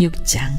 6장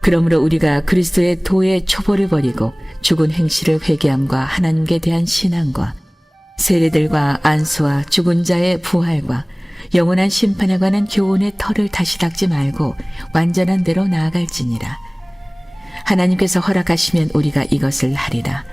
그러므로 우리가 그리스도의 도의 초보를 버리고 죽은 행실을 회개함과 하나님께 대한 신앙과 세례들과 안수와 죽은 자의 부활과 영원한 심판에 관한 교훈의 털을 다시 닦지 말고 완전한 대로 나아갈지니라. 하나님께서 허락하시면 우리가 이것을 하리라.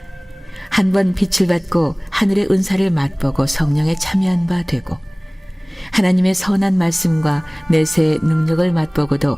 한 번 빛을 받고 하늘의 은사를 맛보고 성령에 참여한 바 되고 하나님의 선한 말씀과 내세의 능력을 맛보고도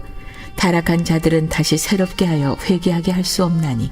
타락한 자들은 다시 새롭게 하여 회개하게 할 수 없나니.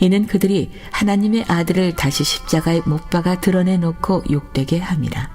이는 그들이 하나님의 아들을 다시 십자가에 못 박아 드러내 놓고 욕되게 함이라.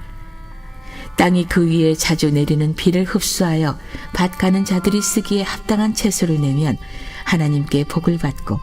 땅이 그 위에 자주 내리는 비를 흡수하여 밭 가는 자들이 쓰기에 합당한 채소를 내면 하나님께 복을 받고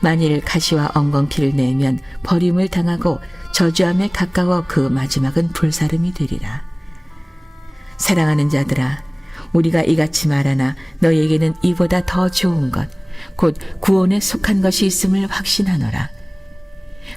만일 가시와 엉겅퀴를 내면 버림을 당하고 저주함에 가까워 그 마지막은 불사름이 되리라. 사랑하는 자들아 우리가 이같이 말하나 너에게는 이보다 더 좋은 것 곧 구원에 속한 것이 있음을 확신하노라.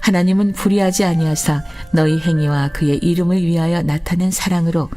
하나님은 불의하지 아니하사 너희 행위와 그의 이름을 위하여 나타낸 사랑으로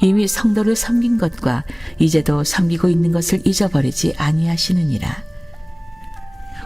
이미 성도를 섬긴 것과 이제도 섬기고 있는 것을 잊어버리지 아니하시느니라.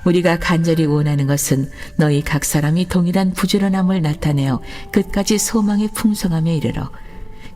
우리가 간절히 원하는 것은 너희 각 사람이 동일한 부지런함을 나타내어 끝까지 소망의 풍성함에 이르러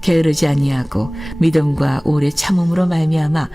게으르지 아니하고 믿음과 오래 참음으로 말미암아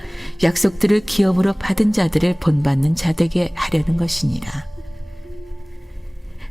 약속들을 기업으로 받은 자들을 본받는 자되게 하려는 것이니라.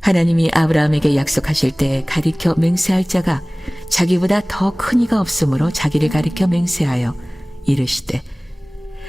하나님이 아브라함에게 약속하실 때 가리켜 맹세할 자가 자기보다 더 큰 이가 없으므로 자기를 가리켜 맹세하여 이르시되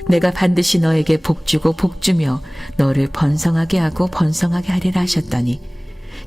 내가 반드시 너에게 복주고 복주며 너를 번성하게 하고 번성하게 하리라 하셨더니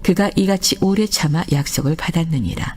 그가 이같이 오래 참아 약속을 받았느니라.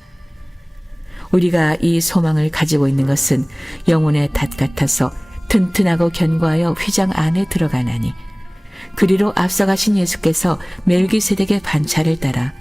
우리가 이 소망을 가지고 있는 것은 영혼의 닷 같아서 튼튼하고 견고하여 휘장 안에 들어가나니 그리로 앞서가신 예수께서 멜기세덱의 반차를 따라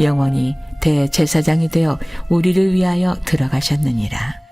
영원히 대제사장이 되어 우리를 위하여 들어가셨느니라.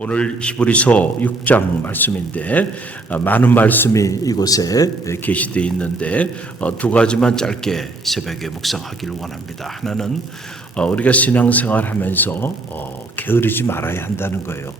오늘 히브리서 6장 말씀인데 아, 많은 말씀이 이곳에 게시되어 있는데 어, 두 가지만 짧게 새벽에 묵상하기를 원합니다. 하나는 어, 우리가 신앙생활 하면서 어, 게으르지 말아야 한다는 거예요.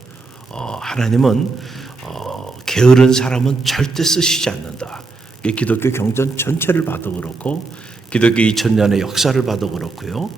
하나님은 게으른 사람은 절대 쓰시지 않는다. 기독교 경전 전체를 봐도 그렇고 기독교 2000년의 역사를 봐도 그렇고요.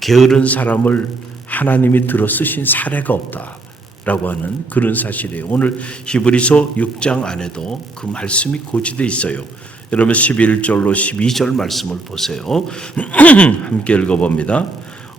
게으른 사람을 하나님이 들어 쓰신 사례가 없다. 라고 하는 그런 사실이에요. 오늘 히브리서 6장 안에도 그 말씀이 고지되어 있어요. 여러분 11절로 12절 말씀을 보세요. 함께 읽어봅니다.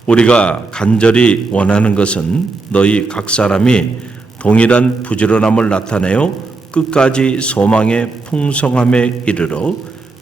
우리가 간절히 원하는 것은 너희 각 사람이 동일한 부지런함을 나타내어 끝까지 소망의 풍성함에 이르러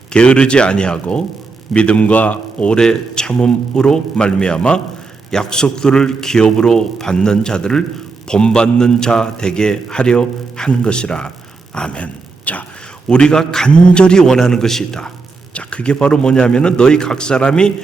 게으르지 아니하고 믿음과 오래 참음으로 말미암아 약속들을 기업으로 받는 자들을 본받는 자 되게 하려 하는 것이라. 아멘. 자, 우리가 간절히 원하는 것이 있다. 자, 그게 바로 뭐냐면은 너희 각 사람이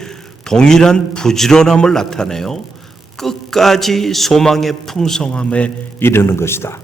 동일한 부지런함을 나타내요. 끝까지 소망의 풍성함에 이르는 것이다.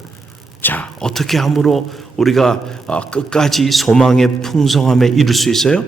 자, 어떻게 함으로 우리가 아, 끝까지 소망의 풍성함에 이룰 수 있어요?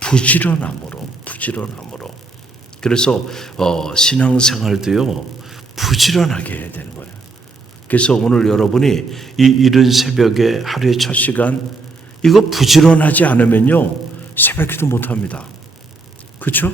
부지런함으로, 부지런함으로. 그래서 어, 신앙생활도요 부지런하게 해야 되는 거예요. 그래서 오늘 여러분이 이 이른 새벽에 하루의 첫 시간 이거 부지런하지 않으면요 새벽기도 못합니다. 그렇죠?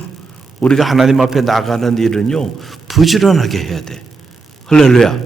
우리가 하나님 앞에 나가는 일은요 부지런하게 해야 돼. 할렐루야.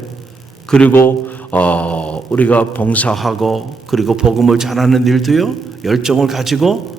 그리고 어, 우리가 봉사하고 그리고 복음을 전하는 일도요 열정을 가지고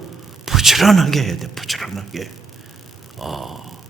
부지런하게 해야 돼. 부지런하게. 어,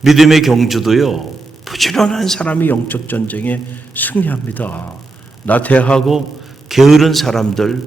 믿음의 경주도요 부지런한 사람이 영적 전쟁에 승리합니다. 나태하고 게으른 사람들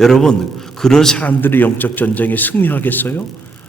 여러분 그런 사람들이 영적 전쟁에 승리하겠어요?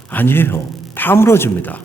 아니에요. 다다 무너집니다.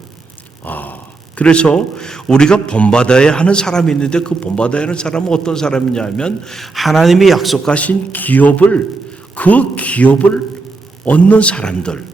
아, 그래서 우리가 본받아야 하는 사람이 있는데 그 본받아야 하는 사람은 어떤 사람이냐 하면 하나님이 약속하신 기업을 그 기업을 얻는 사람들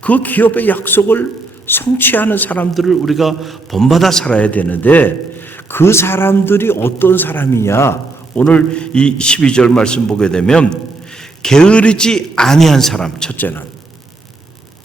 그 기업의 약속을 성취하는 사람들을 우리가 본받아 살아야 되는데 그 사람들이 어떤 사람이냐 오늘 이 12절 말씀 보게 되면 게으르지 아니한 사람 첫째는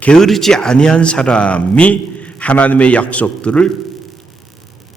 게으르지 아니한 사람이 하나님의 약속들을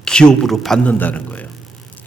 기업으로 받는다는 거예요.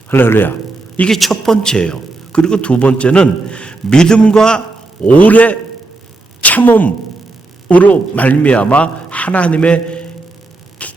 할렐루야. 이게 첫 번째예요. 그리고 두 번째는 믿음과 오래 참음 으로 말미암아 하나님의 기-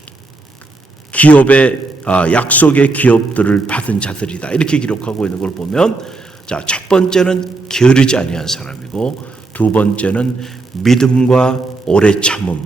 기업의 아, 약속의 기업들을 받은 자들이다. 이렇게 기록하고 있는 걸 보면 자, 첫 번째는 게으르지 아니한 사람이고 두 번째는 믿음과 오래 참음.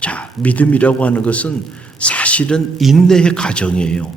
자, 믿음이라고 하는 것은 사실은 인내의 과정이에요.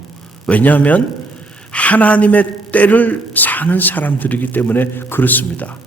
왜냐하면 하나님의 때를 사는 사람들이기 때문에 그렇습니다.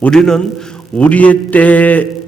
우리는 우리의 때에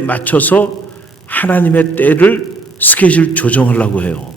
맞춰서 하나님의 때를 스케줄 조정하려고 해요.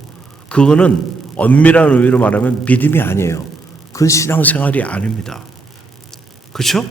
그거는 엄밀한 의미로 말하면 믿음이 아니에요. 그건 신앙생활이 아닙니다. 그렇죠?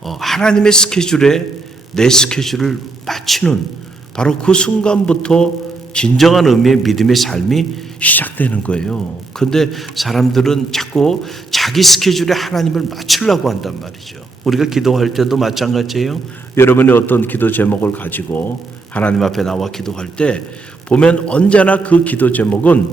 어, 하나님의 스케줄에 내 스케줄을 맞추는 바로 그 순간부터 진정한 의미의 믿음의 삶이 시작되는 거예요. 근데 사람들은 자꾸 자기 스케줄에 하나님을 맞추려고 한단 말이죠. 우리가 기도할 때도 마찬가지예요. 여러분의 어떤 기도 제목을 가지고 하나님 앞에 나와 기도할 때 보면 언제나 그 기도 제목은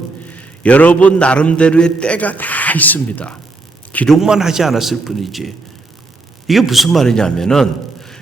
여러분 나름대로의 때가 다 있습니다. 기록만 하지 않았을 뿐이지. 이게 무슨 말이냐면은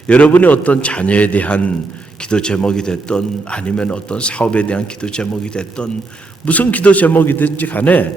여러분의 어떤 자녀에 대한 기도 제목이 됐던 아니면 어떤 사업에 대한 기도 제목이 됐던 무슨 기도 제목이든지 간에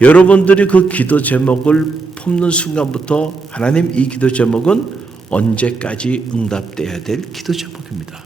여러분들이 그 기도 제목을 품는 순간부터 하나님 이 기도 제목은 언제까지 응답돼야 될 기도 제목입니다.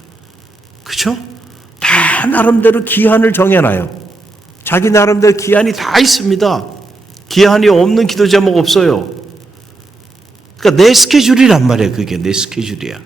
그렇죠? 다 나름대로 기한을 정해놔요. 자기 나름대로 기한이 다 있습니다. 기한이 없는 기도 제목 없어요. 그러니까 내 스케줄이란 말이에요. 그게 내 스케줄이야.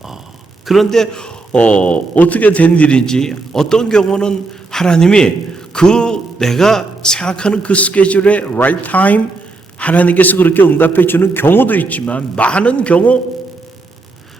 어, 그런데 어, 어떻게 된 일인지 어떤 경우는 하나님이 그 내가 생각하는 그 스케줄에 right time 하나님께서 그렇게 응답해 주는 경우도 있지만 많은 경우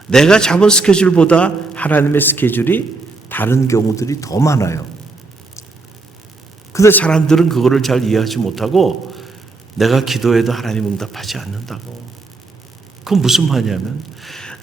내가 잡은 스케줄보다 하나님의 스케줄이 다른 경우들이 더 많아요. 근데 사람들은 그거를 잘 이해하지 못하고 내가 기도해도 하나님 응답하지 않는다고. 그건 무슨 말이냐면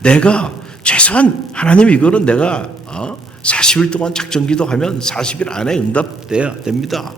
내가 최소한 하나님 이거는 내가 어? 40일 동안 작정 기도하면 40일 안에 응답돼야 됩니다.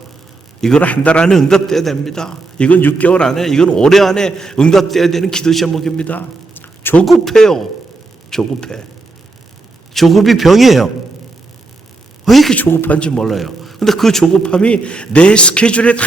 이거는 한달 안에 응답돼야 됩니다. 이건 6개월 안에, 이건 올해 안에 응답돼야 되는 기도 제목입니다. 조급해요. 조급해. 조급이 병이에요. 왜 이렇게 조급한지 몰라요. 근데 그 조급함이 내 스케줄에 다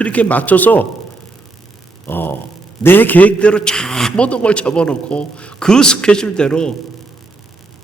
이렇게 맞춰서 어, 내 계획대로 쫙 모든 걸 잡아놓고 그 스케줄대로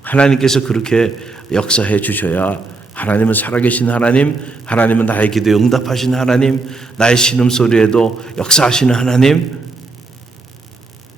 하나님께서 그렇게 역사해 주셔야 하나님은 살아계신 하나님, 하나님은 나의 기도에 응답하신 하나님, 나의 신음소리에도 역사하시는 하나님,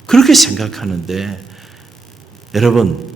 그렇게 생각하는데, 여러분,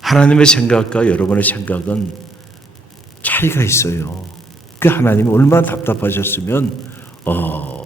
하나님의 생각과 여러분의 생각은 차이가 있어요. 그 하나님이 얼마나 답답하셨으면, 어,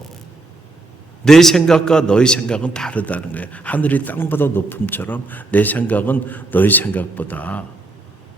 내 생각과 너희 생각은 다르다는 거예요. 하늘이 땅보다 높음처럼 내 생각은 너희 생각보다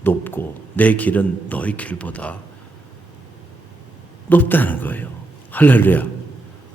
높고 내 길은 너희 길보다 높다는 거예요. 할렐루야.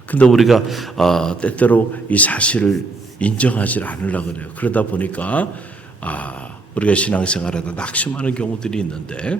근데 우리가 어, 때때로 이 사실을 인정하지 않으려고 그래요. 그러다 보니까 아, 우리가 신앙생활하다 낙심하는 경우들이 있는데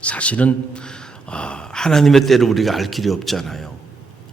사실은 아, 하나님의 때를 우리가 알 길이 없잖아요.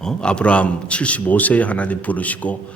어? 아브라함 75세에 하나님 부르시고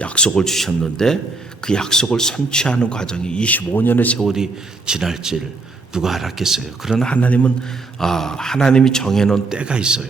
약속을 주셨는데 그 약속을 선취하는 과정이 25년의 세월이 지날지를 누가 알았겠어요. 그러나 하나님은 아, 하나님이 정해놓은 때가 있어요.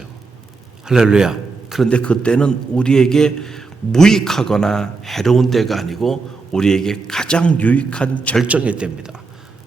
할렐루야. 그런데 그 때는 우리에게 무익하거나 해로운 때가 아니고 우리에게 가장 유익한 절정의 때입니다.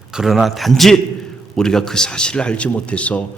그러나 단지 우리가 그 사실을 알지 못해서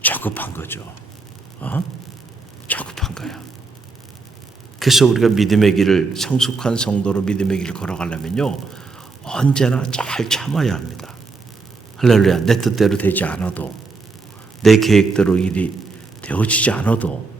조급한 거죠. 어? 그래서 우리가 믿음의 길을 성숙한 성도로 믿음의 길을 걸어가려면요 언제나 잘 참아야 합니다. 할렐루야. 내 뜻대로 되지 않아도 내 계획대로 일이 되어지지 않아도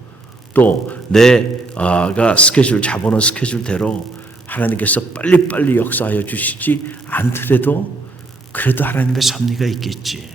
또 내가 스케줄 잡아놓은 스케줄대로 하나님께서 빨리빨리 역사하여 주시지 않더라도 그래도 하나님의 섭리가 있겠지.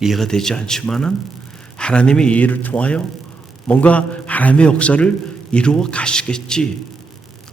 이해가 되지 않지만은 하나님이 이 일을 통하여 뭔가 하나님의 역사를 이루어 가시겠지.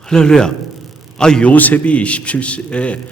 할렐루야. 아, 요셉이 17세에,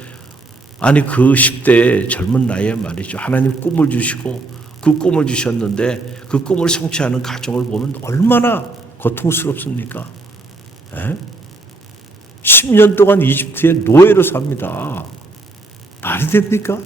아니, 그 10대의 젊은 나이에 말이죠. 하나님 꿈을 주시고 그 꿈을 주셨는데 그 꿈을 성취하는 가정을 보면 얼마나 고통스럽습니까? 에? 10년 동안 이집트에 노예로 삽니다. 말이 됩니까?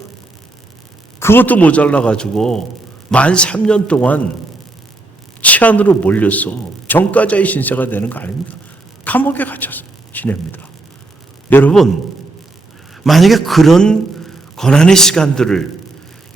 그것도 모자라가지고 만 3년 동안 치 안으로 몰려서 정가자의 신세가 되는 거 아닙니까? 감옥에 갇혀서 지냅니다. 여러분, 만약에 그런 고난의 시간들을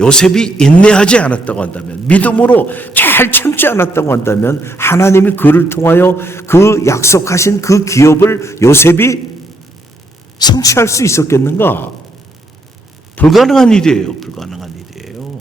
요셉이 인내하지 않았다고 한다면, 믿음으로 잘 참지 않았다고 한다면, 하나님이 그를 통하여 그 약속하신 그 기업을 요셉이 성취할 수 있었겠는가? 불가능한 일이에요. 불가능한 일이에요.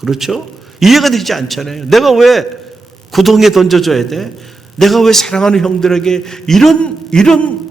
그렇죠? 이해가 되지 않잖아요. 내가 왜 구덩이에 던져줘야 돼? 내가 왜 사랑하는 형들에게 이런, 이런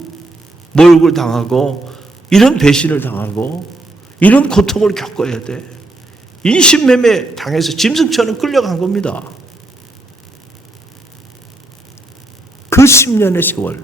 모욕을 당하고, 이런 배신을 당하고, 이런 고통을 겪어야 돼? 인신매매 당해서 짐승처럼 끌려간 겁니다. 그 10년의 세월,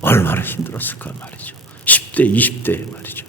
얼마나 힘들었을까 말이죠. 10대, 20대 말이죠.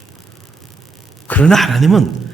그러나 하나님은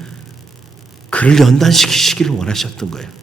그를 연단시키시기를 원하셨던 거예요.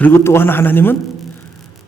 그리고 또한 하나님은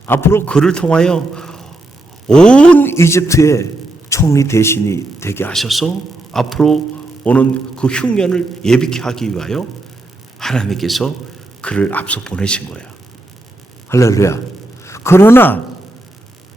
앞으로 그를 통하여 온 이집트의 총리 대신이 되게 하셔서 앞으로 오는 그 흉년을 예비케 하기 위하여 하나님께서 그를 앞서 보내신 거야. 할렐루야. 그러나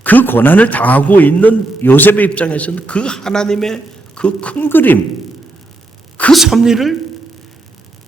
그 고난을 당하고 있는 요셉의 입장에서는 그 하나님의 그 큰 그림, 그 섭리를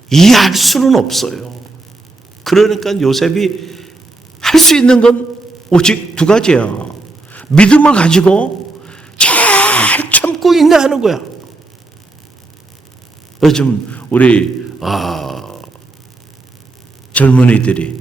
이해할 수는 없어요. 그러니까 요셉이 할 수 있는 건 오직 두 가지야. 믿음을 가지고 잘 참고 인내하는 거야. 요즘 우리 아, 젊은이들이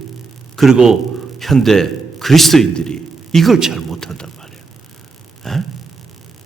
그리고 현대 그리스도인들이 이걸 잘 못한단 말이에요. 에?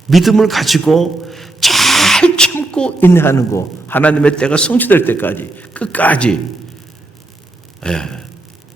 믿음을 가지고 잘 참고 인내하는 거 하나님의 때가 성취될 때까지 끝까지 예.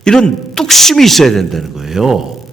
이런 뚝심이 있어야 된다는 거예요.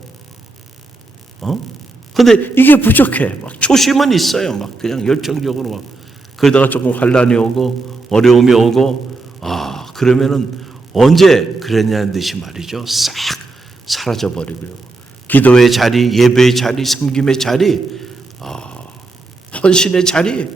어? 근데 이게 부족해. 막 초심은 있어요. 막 그냥 열정적으로 막 그러다가 조금 환란이 오고 어려움이 오고 아 그러면은 언제 그랬냐는 듯이 말이죠. 싹 사라져 버리고요. 기도의 자리, 예배의 자리, 섬김의 자리, 아, 헌신의 자리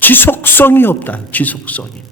지속성이 없다. 지속성이.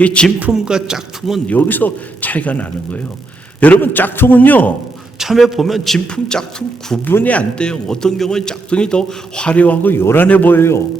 그 진품과 짝퉁은 여기서 차이가 나는 거예요. 여러분 짝퉁은요. 처음에 보면 진품 짝퉁 구분이 안 돼요. 어떤 경우는 짝퉁이 더 화려하고 요란해 보여요.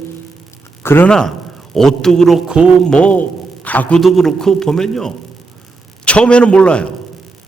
그러나 옷도 그렇고 뭐 가구도 그렇고 보면요. 처음에는 몰라요.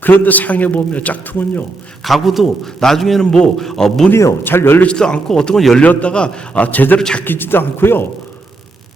그런데 사용해 보면 짝퉁은요. 가구도 나중에는 뭐 어, 문이요 잘 열리지도 않고 어떤 건 열렸다가 아, 제대로 잡히지도 않고요.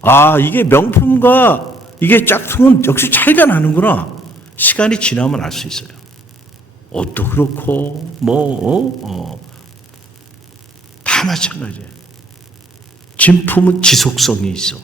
아 이게 명품과 이게 짝퉁은 역시 차이가 나는구나. 시간이 지나면 알 수 있어요. 옷도 그렇고 뭐 어, 어. 다 마찬가지예요. 진품은 지속성이 있어.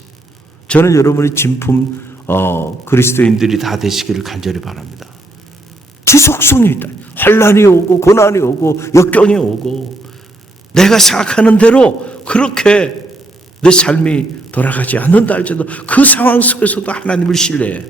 저는 여러분이 진품 어, 그리스도인들이 다 되시기를 간절히 바랍니다. 지속성이 있다. 환란이 오고 고난이 오고 역경이 오고 내가 생각하는 대로 그렇게 내 삶이 돌아가지 않는다 할지라도 그 상황 속에서도 하나님을 신뢰해.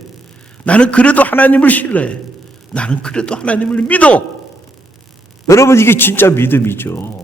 나는 그래도 하나님을 신뢰해. 나는 그래도 하나님을 믿어. 여러분 이게 진짜 믿음이죠.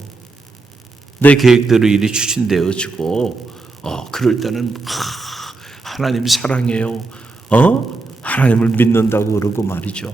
내 계획대로 일이 추진되어지고 어 그럴 때는 하, 하나님 사랑해요. 어 하나님을 믿는다고 그러고 말이죠.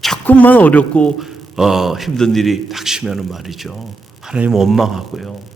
자꾸만 어렵고 어, 힘든 일이 닥치면은 말이죠. 하나님 원망하고요.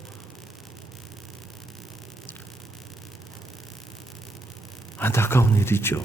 안타까운 일이죠.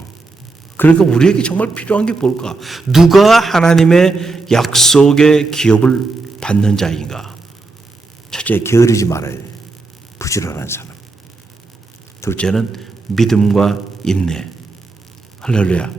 그러니까 우리에게 정말 필요한 게 뭘까? 누가 하나님의 약속의 기업을 받는 자인가? 첫째, 게으르지 말아야 돼. 부지런한 사람. 둘째는 믿음과 인내. 할렐루야.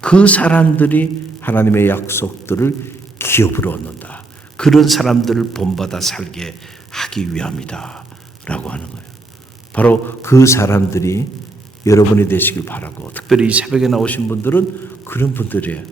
그 사람들이 하나님의 약속들을 기업으로 얻는다. 그런 사람들을 본받아 살게 하기 위함이다. 라고 하는 거예요. 바로 그 사람들이 여러분이 되시길 바라고 특별히 이 새벽에 나오신 분들은 그런 분들이에요.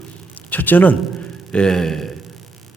첫째는 예,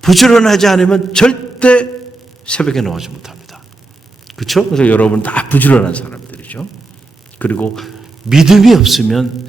부지런하지 않으면 절대 새벽에 나오지 못합니다. 그렇죠? 그래서 여러분 다 부지런한 사람들이죠. 그리고 믿음이 없으면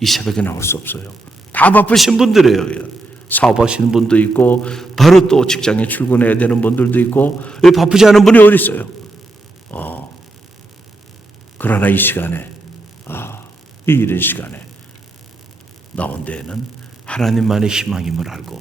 이 새벽에 나올 수 없어요. 다 바쁘신 분들이에요. 사업하시는 분도 있고 바로 또 직장에 출근해야 되는 분들도 있고 바쁘지 않은 분이 어디 있어요? 어. 그러나 이 시간에 아, 이 이른 시간에 나온 데에는 하나님만의 희망임을 알고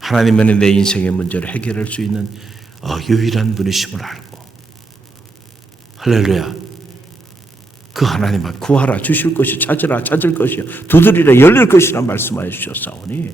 하나님만의 내 인생의 문제를 해결할 수 있는 어, 유일한 분이심을 알고 할렐루야. 그 하나님 앞 구하라 주실 것이 찾으라 찾을 것이요. 두드리라 열릴 것이라 말씀하여 주셨사오니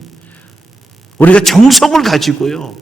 우리가 정성을 가지고요.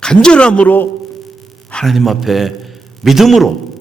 간절함으로 하나님 앞에 믿음으로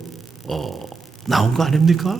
어, 나온 거 아닙니까?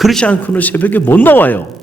그렇지 않고는 새벽에 못 나와요.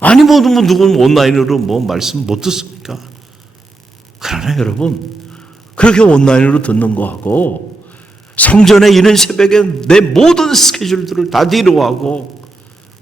아니 뭐, 뭐 누구는 온라인으로 뭐 말씀 못 듣습니까? 그러나 여러분 그렇게 온라인으로 듣는 거하고 성전에 이른 새벽에 내 모든 스케줄들을 다 뒤로 하고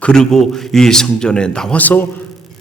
그리고 이 성전에 나와서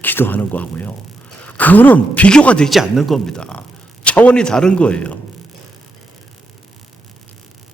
기도하는 거하고요. 그거는 비교가 되지 않는 겁니다. 차원이 다른 거예요.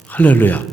할렐루야.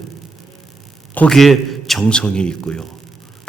거기에 정성이 있고요.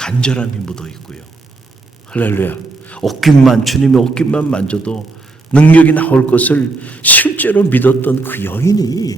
간절함이 묻어 있고요. 할렐루야. 옷깃만, 주님의 옷깃만 만져도 능력이 나올 것을 실제로 믿었던 그 여인이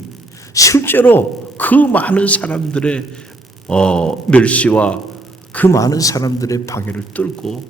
실제로 그 많은 사람들의 어, 멸시와 그 많은 사람들의 방해를 뚫고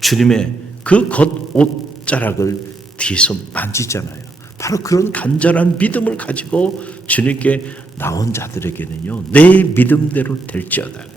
주님의 그 겉 옷 자락을 뒤에서 만지잖아요. 바로 그런 간절한 믿음을 가지고 주님께 나온 자들에게는요, 내 믿음대로 될지어다.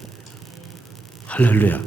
할렐루야.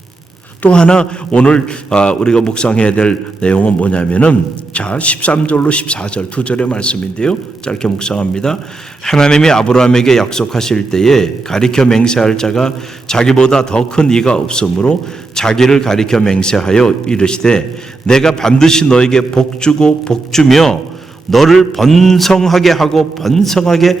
또 하나 오늘 아, 우리가 묵상해야 될 내용은 뭐냐면은 자 13절로 14절 두 절의 말씀인데요. 짧게 묵상합니다. 하나님이 아브라함에게 약속하실 때에 가리켜 맹세할 자가 자기보다 더 큰 이가 없으므로 자기를 가리켜 맹세하여 이르시되 내가 반드시 너에게 복 주고 복 주며 너를 번성하게 하고 번성하게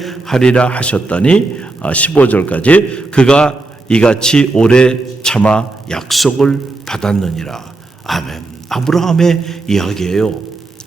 하리라 하셨더니 15절까지 그가 이같이 오래 참아 약속을 받았느니라. 아멘. 아브라함의 이야기예요.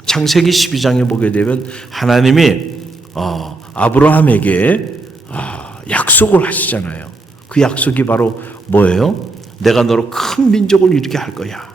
창세기 12장에 보게 되면 하나님이 어, 아브라함에게 아, 약속을 하시잖아요. 그 약속이 바로 뭐예요? 내가 너로 큰 민족을 일으게 할 거야.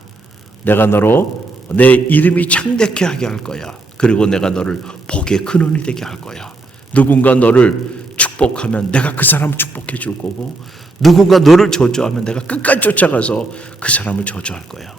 내가 너로 내 이름이 창대케 하게 할 거야. 그리고 내가 너를 복의 근원이 되게 할 거야. 누군가 너를 축복하면 내가 그 사람을 축복해 줄 거고 누군가 너를 저주하면 내가 끝까지 쫓아가서 그 사람을 저주할 거야.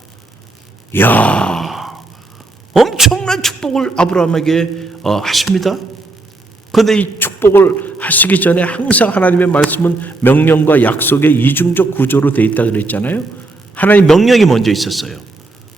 야 엄청난 축복을 아브라함에게 어, 하십니다. 그런데 이 축복을 하시기 전에 항상 하나님의 말씀은 명령과 약속의 이중적 구조로 되어 있다 그랬잖아요. 하나님 명령이 먼저 있었어요.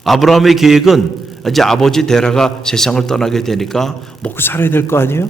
아브라함의 계획은 이제 아버지 데라가 세상을 떠나게 되니까 먹고 살아야 될 거 아니에요?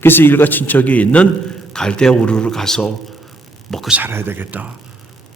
그래서 일가 친척이 있는 갈대아 우르르 가서 먹고 살아야 되겠다.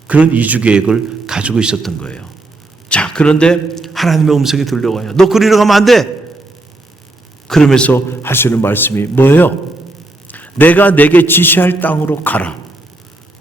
그런 이주 계획을 가지고 있었던 거예요. 자, 그런데 하나님의 음성이 들려와요. 너 그리로 가면 안 돼. 그러면서 하시는 말씀이 뭐예요? 내가 내게 지시할 땅으로 가라.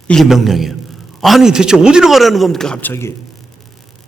이게 명령이에요. 아니, 대체 어디로 가라는 겁니까, 갑자기?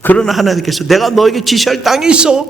그러나 하나님께서 내가 너에게 지시할 땅이 있어.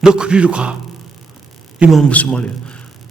너 그리로 가. 이 말은 무슨 말이에요?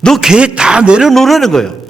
너 계획 다 내려놓으라는 거예요.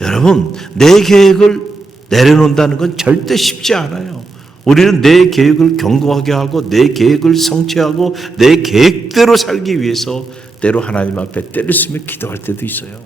여러분, 내 계획을 내려놓는다는 건 절대 쉽지 않아요. 우리는 내 계획을 견고하게 하고 내 계획을 성취하고 내 계획대로 살기 위해서 때로 하나님 앞에 때를 쓰며 기도할 때도 있어요.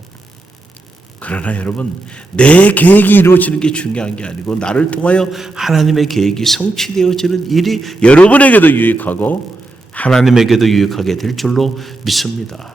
그러나 여러분, 내 계획이 이루어지는 게 중요한 게 아니고 나를 통하여 하나님의 계획이 성취되어지는 일이 여러분에게도 유익하고 하나님에게도 유익하게 될 줄로 믿습니다.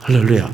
할렐루야.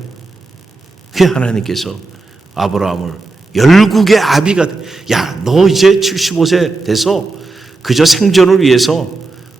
그 하나님께서 아브라함을 열국의 아비가 야, 너 이제 75세 돼서 그저 생존을 위해서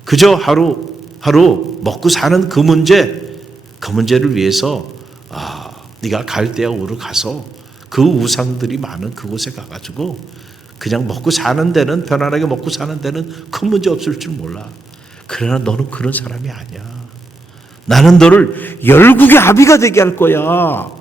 그저 하루 하루 먹고 사는 그 문제 그 문제를 위해서 아, 네가 갈대아 우르 가서 그 우상들이 많은 그곳에 가 가지고 그냥 먹고 사는 데는 편안하게 먹고 사는 데는 큰 문제 없을 줄 몰라. 그러나 너는 그런 사람이 아니야. 나는 너를 열국의 아비가 되게 할 거야.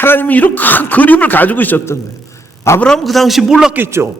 하나님이 이런 큰 그림을 가지고 있었던 거예요. 아브라함은 그 당시 몰랐겠죠.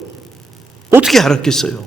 어떻게 알았겠어요?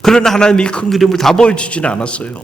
그러나 하나님이 이큰 그림을 다 보여주지는 않았어요.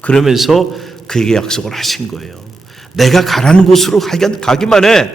그러면서 그에게 약속을 하신 거예요. 내가 가라는 곳으로 가기- 가기만 해.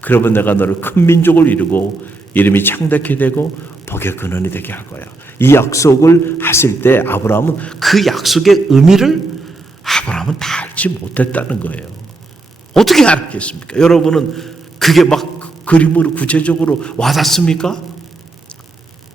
그러면 내가 너를 큰 민족을 이루고 이름이 창대케 되고 복의 근원이 되게 할 거야. 이 약속을 하실 때 아브라함은 그 약속의 의미를 아브라함은 다 알지 못했다는 거예요. 어떻게 알았겠습니까? 여러분은 그게 막 그림으로 구체적으로 와닿습니까?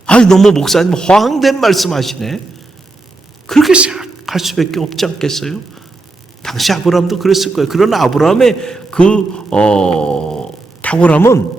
아니 너무 목사님 허황된 말씀 하시네. 그렇게 생각할 수밖에 없지 않겠어요? 당시 아브라함도 그랬을 거예요. 그러나 아브라함의 그 어, 탁월함은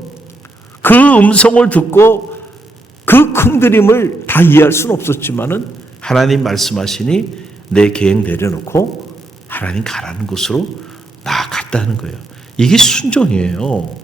그 음성을 듣고 그 큰 그림을 다 이해할 수는 없었지만은 하나님 말씀하시니 내 계획 내려놓고 하나님 가라는 곳으로 나아갔다는 거예요. 이게 순종이에요.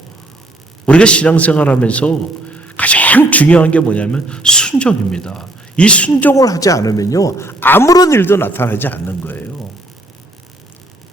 우리가 신앙생활하면서 가장 중요한 게 뭐냐면 순종입니다. 이 순종을 하지 않으면요 아무런 일도 나타나지 않는 거예요.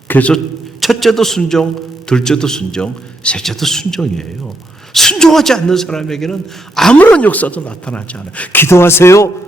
그래서 첫째도 순종, 둘째도 순종, 셋째도 순종이에요. 순종하지 않는 사람에게는 아무런 역사도 나타나지 않아요. 기도하세요.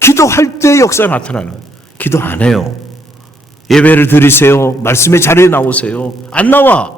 기도할 때 역사 나타나는. 기도 안 해요. 예배를 드리세요. 말씀의 자리에 나오세요. 안 나와.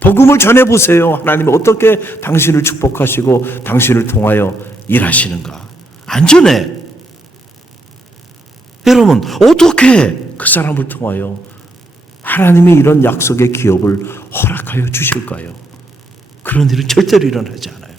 복음을 전해 보세요. 하나님이 어떻게 당신을 축복하시고 당신을 통하여 일하시는가? 안 전해. 여러분, 어떻게 그 사람을 통하여 하나님이 이런 약속의 기업을 허락하여 주실까요? 그런 일은 절대로 일어나지 않아요.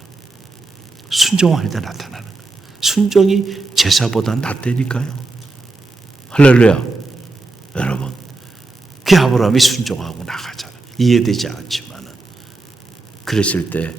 순종할 때 나타나는 거예요. 순종이 제사보다 낫다니까요. 할렐루야. 그 아브라함이 순종하고 나가잖아요. 이해되지 않지만은. 그랬을 때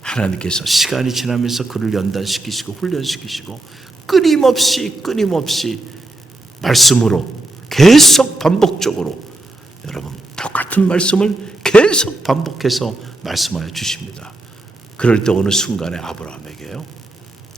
하나님께서 시간이 지나면서 그를 연단시키시고 훈련시키시고 끊임없이 끊임없이 말씀으로 계속 반복적으로 여러분 똑같은 말씀을 계속 반복해서 말씀하여 주십니다. 그럴 때 어느 순간에 아브라함에게요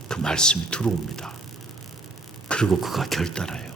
그 말씀이 들어옵니다. 그리고 그가 결단해요.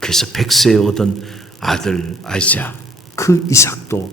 그래서 백세에 오던 아들 아이자 그 이삭도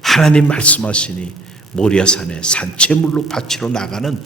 하나님 말씀하시니 모리아산에 산채물로 바치러 나가는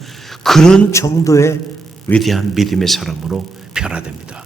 그런 정도의 위대한 믿음의 사람으로 변화됩니다.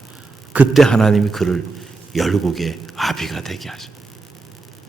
그때 하나님이 그를 열국의 아비가 되게 하죠.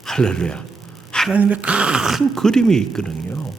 할렐루야. 하나님의 큰 그림이 있거든요.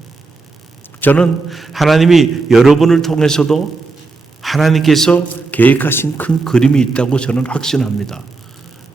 저는 하나님이 여러분을 통해서도 하나님께서 계획하신 큰 그림이 있다고 저는 확신합니다.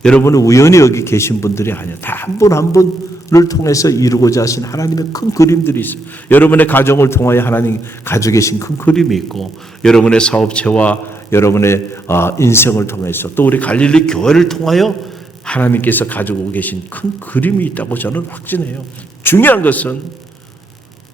여러분은 우연히 여기 계신 분들이 아니에요. 다 한 분 한 분을 통해서 이루고자 하신 하나님의 큰 그림들이 있어요. 여러분의 가정을 통하여 하나님 가지고 계신 큰 그림이 있고 여러분의 사업체와 여러분의 아, 인생을 통해서 또 우리 갈릴리 교회를 통하여 하나님께서 가지고 계신 큰 그림이 있다고 저는 확신해요. 중요한 것은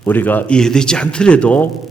우리가 이해되지 않더라도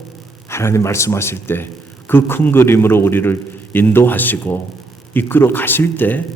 하나님 말씀하실 때 그 큰 그림으로 우리를 인도하시고 이끌어 가실 때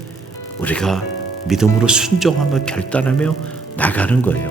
우리가 믿음으로 순종하며 결단하며 나가는 거예요.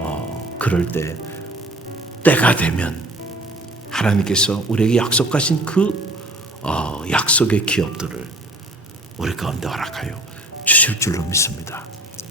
어, 그럴 때 때가 되면 하나님께서 우리에게 약속하신 그 어, 약속의 기업들을 우리 가운데 허락하여 주실 줄로 믿습니다.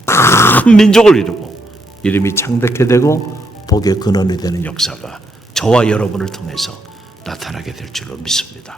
큰 민족을 이루고 이름이 창대케 되고 복의 근원이 되는 역사가 저와 여러분을 통해서 나타나게 될 줄로 믿습니다.